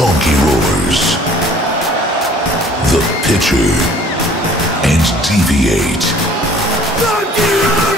Donkey Rollers. the pitcher, and DV8. Donkey.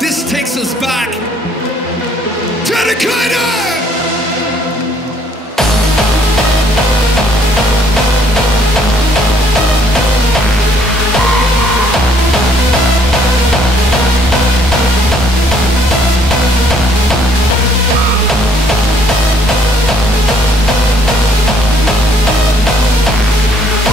This takes us back to the corner!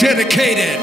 Dedicated.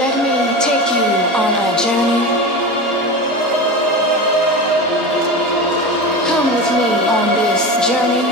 Let me take you on a journey. Come with me on this journey.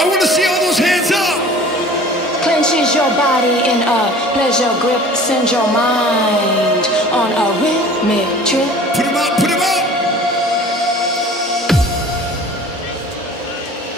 I want to see all those hands up. Clenches your body in a pleasure grip. Send your mind on a rhythmic trip.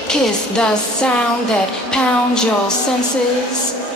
Kiss the sound that pounds your senses.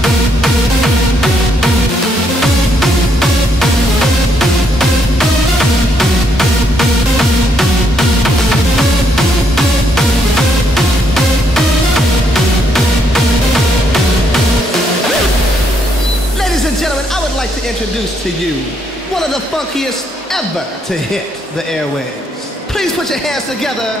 One of the funkiest ever to hit the airwaves. Please put your hands together.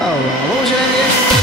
Oh, uh, what was your name again?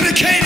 Dedicated.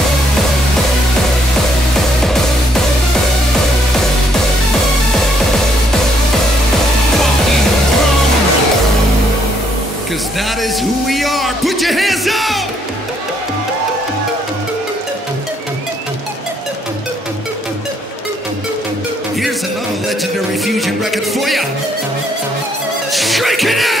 Shake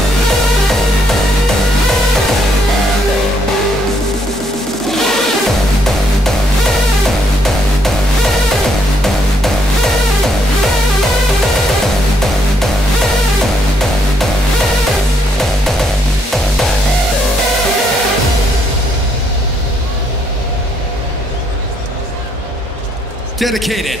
Dedicated.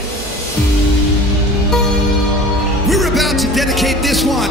We're about to dedicate this one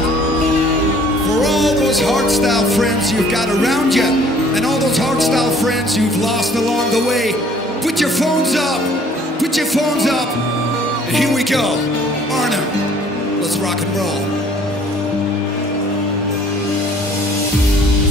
for all those hardstyle friends you've got around you and all those hardstyle friends you've lost along the way. Put your phones up. Put your phones up. And here we go. Arna, let's rock and roll.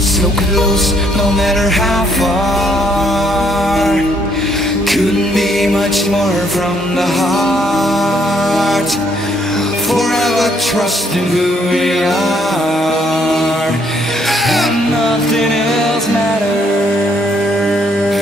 So close, no matter how far. Couldn't be much more from the heart. Forever trusting who we are. And nothing else matters.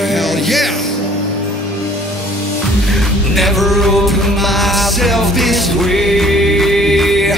Hell yeah. Never opened myself this way.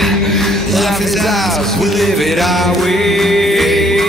Life is ours, we live it our way.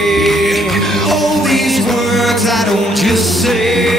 All these words I don't just say.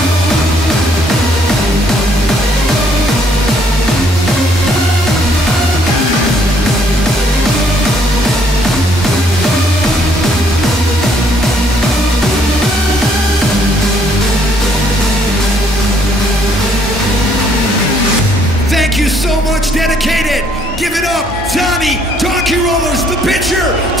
Much,